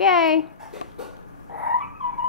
Okay.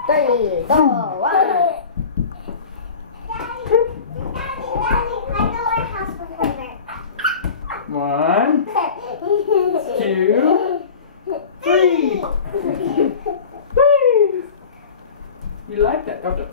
Three, two, one. One, two, three. Whee! You like that, don't you?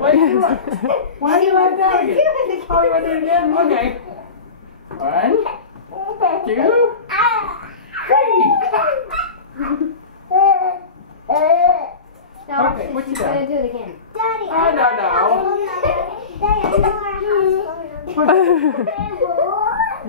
Wait, you like- why do you like that again? Oh, you want to do it again? Okay. One, two, Okay, what you going to do it again. Daddy, oh, no, no. Daddy, I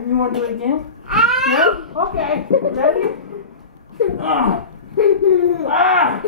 You want to do it again? no? Okay. Ready? Ah. Ah.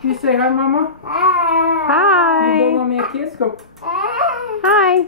Can you say hi, Mama? Hi. You give Mommy a kiss? Go. Hi.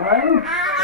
Right?